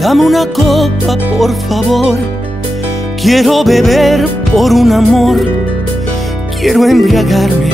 Dame una copa, por favor. Quiero beber por un amor. Quiero embriagarme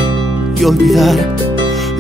y olvidar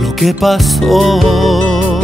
lo que pasó.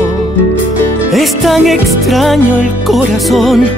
Es tan extraño el corazón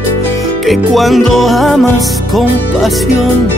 que cuando amas con pasión,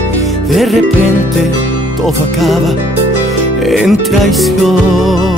de repente todo acaba en traición.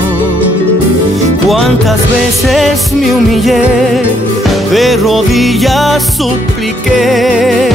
Cuántas veces me humillé, de rodillas supliqué,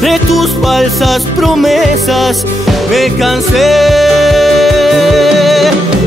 de tus falsas promesas me cansé.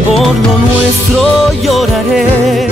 Por lo nuestro lloraré,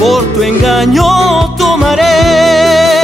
por tu engaño tomaré.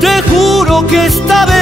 Te juro que esta vez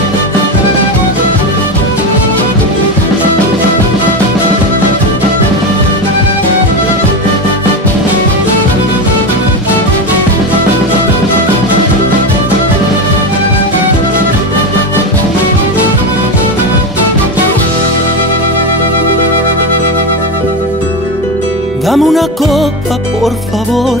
Dame una copa, por favor.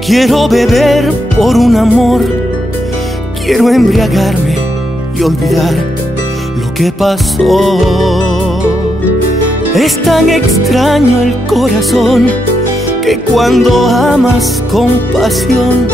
Quiero beber por un amor. Quiero embriagarme y olvidar lo que pasó. Es tan extraño el corazón que cuando amas con pasión,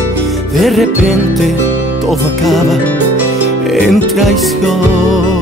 de repente todo acaba en traición.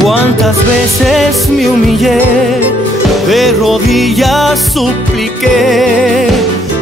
Cuántas veces me humillé de rodillas supliqué,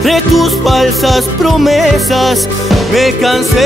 de tus falsas promesas me cansé.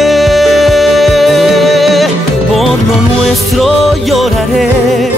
Por lo nuestro lloraré,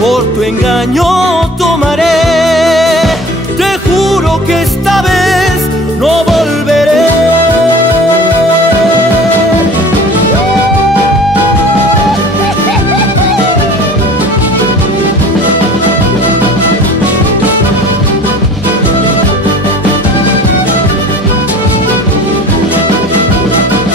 por tu engaño